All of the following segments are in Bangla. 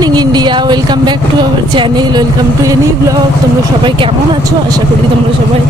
Morning India welcome back to our channel welcome to any blog তোমরা সবাই কেমন আছো? আশা করি তোমরা সবাই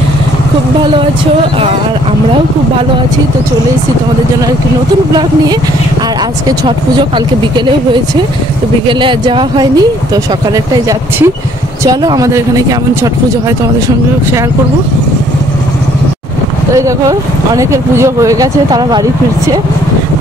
খুব ভালো আছো, আর আমরাও খুব ভালো আছি। তো চলে এসেছি তোমাদের জন্য একটি নতুন ব্লগ নিয়ে। আর আজকে ছট পুজো কালকে বিকেলেও হয়েছে, তো বিকেলে আর যাওয়া হয়নি, তো সকালেরটাই যাচ্ছি। চলো, আমাদের এখানে কেমন ছট পুজো হয় তোমাদের সঙ্গে শেয়ার করব। তো এই দেখো, অনেকের পুজো হয়ে গেছে, তারা বাড়ি ফিরছে,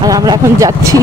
আর আমরা এখন যাচ্ছি।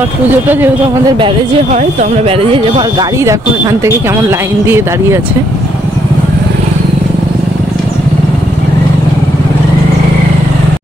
ছট পুজোটা যেহেতু আমাদের ব্যারেজে হয় তো আমরা ব্যারেজে যাব। আর গাড়ি দেখো এখান থেকে কেমন লাইন দিয়ে দাঁড়িয়ে আছে।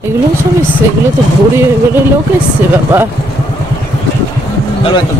এগুলো সব এসছে এগুলো তো ভরে ভরে লোক এসছে বাবা।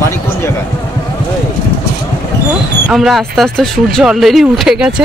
বাড়ি কোন জায়গায়? আমরা আস্তে আস্তে সূর্য অলরেডি উঠে গেছে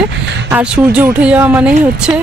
আর সূর্য উঠে যাওয়া মানেই হচ্ছে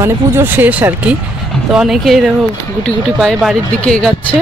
মানে পুজো শেষ আর কি। তো অনেকে গুটি গুটি পায়ে বাড়ির দিকে এগাচ্ছে।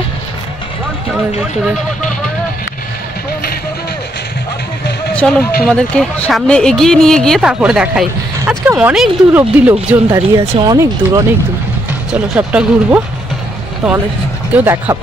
চলো তোমাদেরকে সামনে এগিয়ে নিয়ে গিয়ে তারপরে দেখাই। আজকে অনেক দূর অবধি লোকজন দাঁড়িয়ে আছে অনেক দূর অনেক দূর। চলো সবটা ঘুরবো তোমাদেরকেও দেখাবো।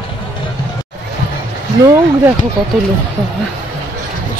লোক দেখো কত লোক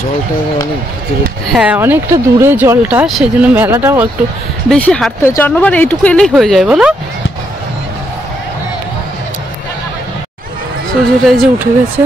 জলটা অনেক হ্যাঁ অনেকটা দূরে জলটা সেই জন্য মেলাটাও একটু বেশি হাঁটতে হচ্ছে। অন্যবার এইটুকু এলেই হয়ে যায় বলো? সূর্যটা যে উঠে গেছে।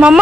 মাম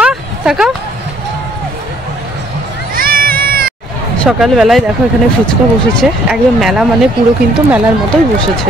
সকালবেলায় দেখো এখানে ফুচকা বসেছে। একদম মেলা মানে পুরো কিন্তু মেলার মতোই বসেছে।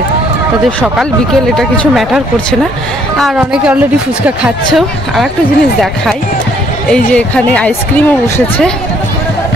তাদের সকাল, বিকেল এটা কিছু ম্যাটার করছে না। আর অনেকে অলরেডি ফুচকা খাচ্ছেও। আর একটা জিনিস দেখাই, এই যে এখানে আইসক্রিমও বসেছে।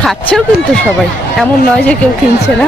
খাচ্ছেও কিন্তু সবাই। এমন নয় যে কেউ কিনছে না।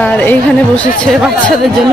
আর এইখানে বসেছে বাচ্চাদের জন্য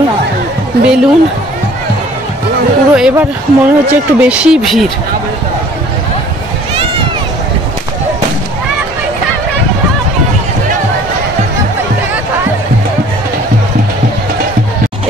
বেলুন। পুরো এবার মনে হচ্ছে একটু বেশি ভিড়।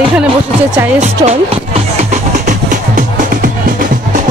এখানে বসেছে চায়ের স্টল।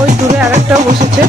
ওই দূরে আরেকটাও বসেছে।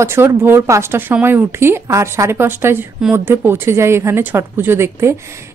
বছর ভোর পাঁচটার সময় উঠি আর সাড়ে পাঁচটার মধ্যে পৌঁছে যাই এখানে ছট পুজো দেখতে।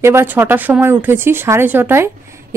এবার ছটার সময় উঠেছি, সাড়ে ছটায়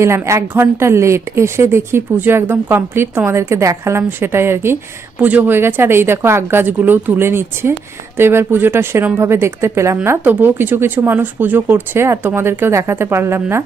এলাম। এক ঘণ্টা লেট এসে দেখি পুজো একদম কমপ্লিট তোমাদেরকে দেখালাম সেটাই আর কি। পুজো হয়ে গেছে আর এই দেখো আগ গাছগুলোও তুলে নিচ্ছে। তো এবার পুজোটা সেরমভাবে দেখতে পেলাম না। তবুও কিছু কিছু মানুষ পুজো করছে আর তোমাদেরকেও দেখাতে পারলাম না।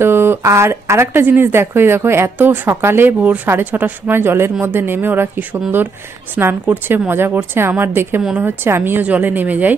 তো আর আর একটা জিনিস দেখো, এই দেখো, এত সকালে ভোর সাড়ে ছটার সময় জলের মধ্যে নেমে ওরা কি সুন্দর স্নান করছে, মজা করছে। আমার দেখে মনে হচ্ছে আমিও জলে নেমে যাই,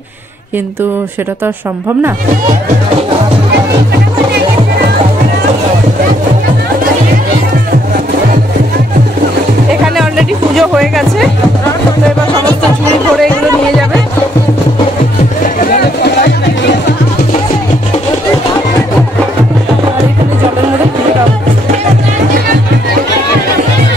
কিন্তু সেটা তো আর সম্ভব না। এখানে অলরেডি পুজো হয়ে গেছে। এবার সমস্ত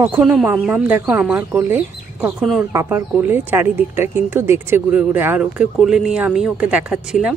কখনো মাম্মাম দেখো আমার কোলে, কখনো ওর পাপার কোলে, চারিদিকটা কিন্তু দেখছে ঘুরে ঘুরে। আর ওকে কোলে নিয়ে আমি ওকে দেখাচ্ছিলাম,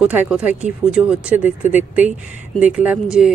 কোথায় কোথায় কি পুজো হচ্ছে দেখতে দেখতেই দেখলাম যে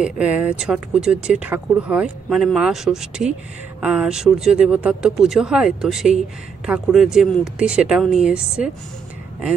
ছট পুজোর যে ঠাকুর হয় মানে মা ষষ্ঠী আর সূর্য দেবতার তো পুজো হয়, তো সেই ঠাকুরের যে মূর্তি সেটাও নিয়ে এসছে।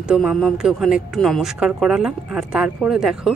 তো মাম্মামকে ওখানে একটু নমস্কার করালাম। আর তারপরে দেখো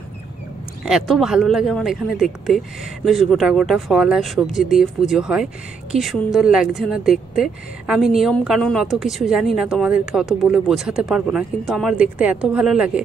এত ভালো লাগে আমার এখানে দেখতে। বেশ গোটা গোটা ফল আর সবজি দিয়ে পুজো হয়। কি সুন্দর লাগছে না দেখতে। আমি নিয়ম কানুন অত কিছু জানি না, তোমাদেরকে অত বলে বোঝাতে পারব না, কিন্তু আমার দেখতে এত ভালো লাগে।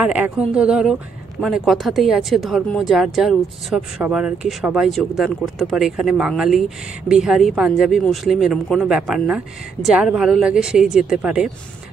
আর এখন তো ধরো মানে কথাতেই আছে, ধর্ম যার যার উৎসব, সবার আর কি সবাই যোগদান করতে পারে। এখানে বাঙালি, বিহারি, পাঞ্জাবি, মুসলিম এরম কোনো ব্যাপার না। যার ভালো লাগে সেই যেতে পারে।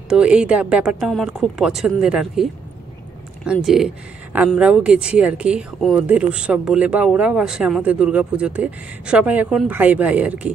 তো এই ব্যাপারটাও আমার খুব পছন্দের আর কি। যে আমরাও গেছি আর কি ওদের উৎসব বলে, বা ওরাও আসে আমাদের দুর্গা পুজোতে সবাই এখন ভাই ভাই আর কি।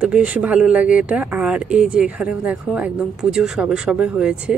তো বেশ ভালো লাগে এটা। আর এই যে এখানেও দেখো একদম পুজো সবে সবে হয়েছে।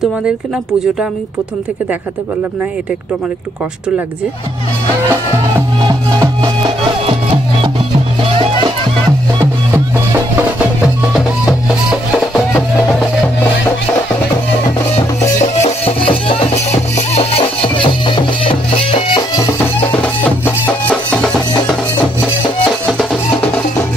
তোমাদেরকে না পুজোটা আমি প্রথম থেকে দেখাতে পারলাম না, এটা একটু আমার একটু কষ্ট লাগছে।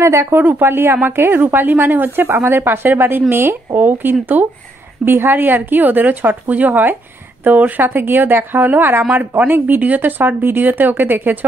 এইখানে দেখো রূপালী আমাকে, রূপালী মানে হচ্ছে আমাদের পাশের বাড়ির মেয়ে, ও কিন্তু বিহারি আর কি, ওদেরও ছট পুজো হয়। তো ওর সাথে গিয়েও দেখা হলো। আর আমার অনেক ভিডিওতে, শর্ট ভিডিওতে ওকে দেখেছ,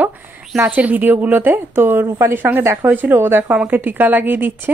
নাচের ভিডিওগুলোতে। তো রূপালীর সঙ্গে দেখা হয়েছিল, ও দেখো আমাকে টিকা লাগিয়ে দিচ্ছে।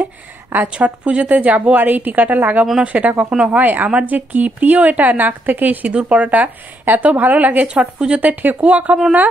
আর ছট পুজোতে যাব আর এই টিকাটা লাগাবো না, সেটা কখনো হয়। আমার যে কি প্রিয় এটা, নাক থেকে এই সিঁদুর পড়াটা এত ভালো লাগে। ছট পুজোতে ঠেকুয়া খাব না,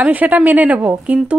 আমি সেটা মেনে নেব। কিন্তু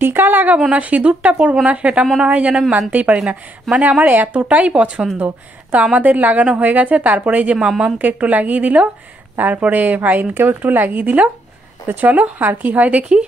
টিকা লাগাবো না, সিঁদুরটা পরবো না, সেটা মনে হয় যেন আমি মানতেই পারি না। মানে আমার এতটাই পছন্দ। তো আমাদের লাগানো হয়ে গেছে, তারপরে এই যে মাম্মামকে একটু লাগিয়ে দিল। তারপরে ভাইনকেও একটু লাগিয়ে দিল। তো চলো আর কি হয় দেখি।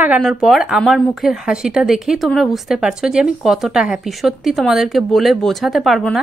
লাগানোর পর আমার মুখের হাসিটা দেখেই তোমরা বুঝতে পারছ যে আমি কতটা হ্যাপি সত্যি তোমাদেরকে বলে বোঝাতে পারব না।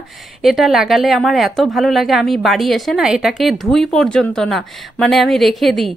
এটা লাগালে আমার এত ভালো লাগে, আমি বাড়ি এসে না এটাকে ধুই পর্যন্ত না। মানে আমি রেখে দিই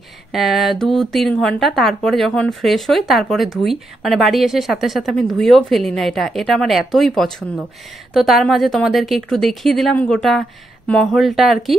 দু, তিন ঘণ্টা, তারপরে যখন ফ্রেশ হই, তারপরে ধুই। মানে বাড়ি এসে সাথে সাথে আমি ধুয়েও ফেলি না এটা। এটা আমার এতই পছন্দ। তো তার মাঝে তোমাদেরকে একটু দেখিয়ে দিলাম গোটা মহলটা আর কি।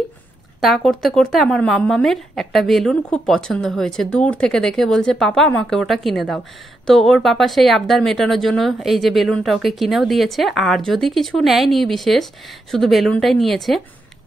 তা করতে করতে আমার মাম্মামের একটা বেলুন খুব পছন্দ হয়েছে। দূর থেকে দেখে বলছে, পাপা, আমাকে ওটা কিনে দাও। তো ওর পাপা সেই আবদার মেটানোর জন্য এই যে বেলুনটা ওকে কিনেও দিয়েছে। আর যদি কিছু নেয়নি বিশেষ, শুধু বেলুনটাই নিয়েছে।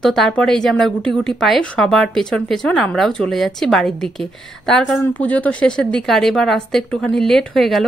তো তারপরে এই যে আমরা গুটি গুটি পায়ে সবার পেছন পেছন আমরাও চলে যাচ্ছি বাড়ির দিকে। তার কারণ পুজো তো শেষের দিকে, আর এবার আসতে একটুখানি লেট হয়ে গেল।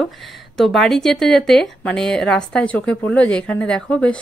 তো বাড়ি যেতে যেতে মানে রাস্তায় চোখে পড়ল যে এখানে দেখো বেশ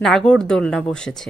নাগর দোলনা বসেছে।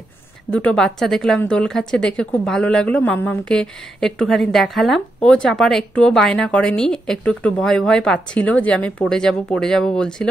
দুটো বাচ্চা দেখলাম, দোল খাচ্ছে, দেখে খুব ভালো লাগল। মাম্মামকে একটুখানি দেখালাম। ও চাপার একটুও বায়না করেনি, একটু একটু ভয় ভয় পাচ্ছিল যে আমি পড়ে যাব পড়ে যাব বলছিল।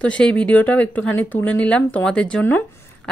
তো সেই ভিডিওটাও একটুখানি তুলে নিলাম তোমাদের জন্য।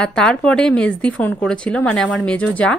আর তারপরে মেজদি ফোন করেছিল মানে আমার মেজো যা,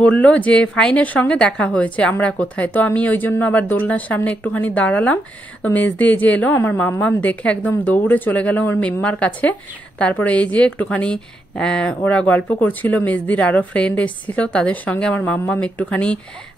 বলল যে ফাইনের সঙ্গে দেখা হয়েছে, আমরা কোথায়? তো আমি ওই জন্য আবার দোলনার সামনে একটুখানি দাঁড়ালাম। তো মেজদি এই যে এলো, আমার মাম্মাম দেখে একদম দৌড়ে চলে গেল ওর মেম্মার কাছে। তারপরে এই যে একটুখানি ওরা গল্প করছিল, মেজদির আরও ফ্রেন্ড এসেছিল, তাদের সঙ্গে আমার মাম্মাম একটুখানি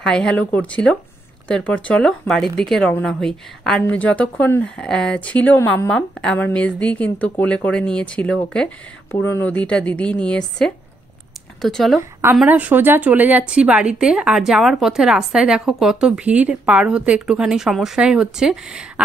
হাই হ্যালো করছিল। তো এরপর চলো বাড়ির দিকে রওনা হই। আর যতক্ষণ ছিল মাম্মাম, আমার মেজদি কিন্তু কোলে করে নিয়েছিল ওকে। পুরো নদীটা দিদি নিয়ে এসছে। তো চলো, আমরা সোজা চলে যাচ্ছি বাড়িতে। আর যাওয়ার পথে রাস্তায় দেখো কত ভিড়, পার হতে একটুখানি সমস্যাই হচ্ছে।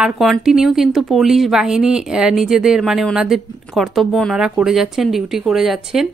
আর কন্টিনিউ কিন্তু পুলিশ বাহিনী নিজেদের মানে ওনাদের কর্তব্য ওনারা করে যাচ্ছেন ডিউটি করে যাচ্ছেন।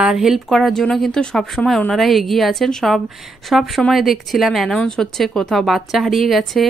আর হেল্প করার জন্য কিন্তু সব সময় ওনারাই এগিয়ে আছেন। সব সব সময় দেখছিলাম অ্যানাউন্স হচ্ছে কোথাও বাচ্চা হারিয়ে গেছে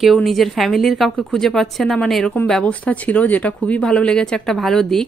কেউ নিজের ফ্যামিলির কাউকে খুঁজে পাচ্ছে না। মানে এরকম ব্যবস্থা ছিল যেটা খুবই ভালো লেগেছে, একটা ভালো দিক।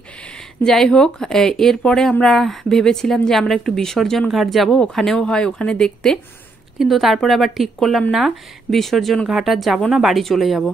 যাই হোক এরপরে আমরা ভেবেছিলাম যে আমরা একটু বিসর্জন ঘাট যাব, ওখানেও হয়, ওখানে দেখতে। কিন্তু তারপরে আবার ঠিক করলাম, না, বিসর্জন ঘাট আর যাব না, বাড়ি চলে যাব।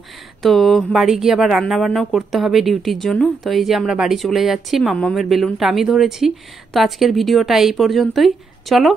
তো বাড়ি গিয়ে আবার রান্না বান্নাও করতে হবে ডিউটির জন্য। তো এই যে আমরা বাড়ি চলে যাচ্ছি, মাম্মামের বেলুনটা আমি ধরেছি। তো আজকের ভিডিওটা এই পর্যন্তই। চলো,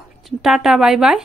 টাটা, বাই বাই।